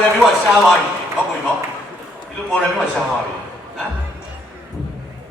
လို့ဒီလို model မျိုးကရှားသွားပြီဟုတ်ကိုနော်ဒီလို model မျိုးကရှားသွားပြီနော်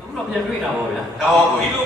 အခုတော့ပြန်တွေ့တာပေါ့ဗျာဒါပါကိုဒီလို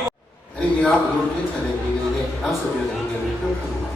အဲ့ဒီကဘလို့ပြင်းထန်တဲ့ဒီနေ့နဲ့နောက်ဆက်ပြတဲ့ဒီနေ့ကိုပြုတ်ခတ်မှာ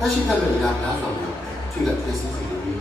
တရှိတဲ့လူကများဆောင်ပြီးထိကပြည့်စုံစီပြီး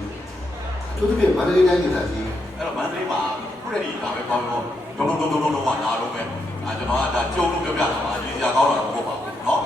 သူတို့ပြမန္တလေးတိုင်းဒေသကြီးအဲ့တော့မန္တလေးမှာခုတည်းကဒါပဲပေါ့ပေါ့ဒုံဒုံဒုံဒုံဒုံကလာတော့မယ်အဲကျွန်တော်ကဒါကြုံလို့ပြောပြတာပါရည်စရာကောင်းတာတော့မဟုတ်ပါဘူးနော်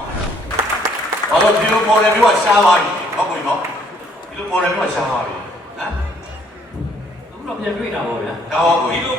ဘာလို့ဒီလို model မျိုးကရှားသွားပြီဟုတ်ကိုနော် ဒီလို model မျိုးကရှားသွားပြီနော်အခုတော့ပြန်တွေ့တာပေါ့ဗျာဒါပါကိုဒီလို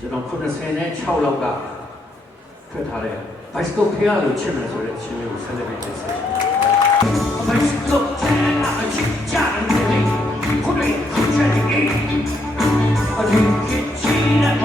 ကျွန်တော်96လောက်က ထွက်ထားတဲ့ bicycle ဖျားလို့ချစ်မယ်ဆိုတဲ့အချင်းလေးကိုဆက်လက်ပြီးတင်ဆက်ချင်တယ် bicycle ဖျားအချစ်ကြတယ်လေခုနကခုချက်ကြီးအဒီကချီနဲ့မ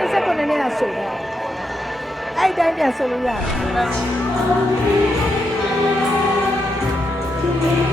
29နှစ်ကဆိုတော့အဲ့အတိုင်းပြန်ဆိုလို့ရတယ်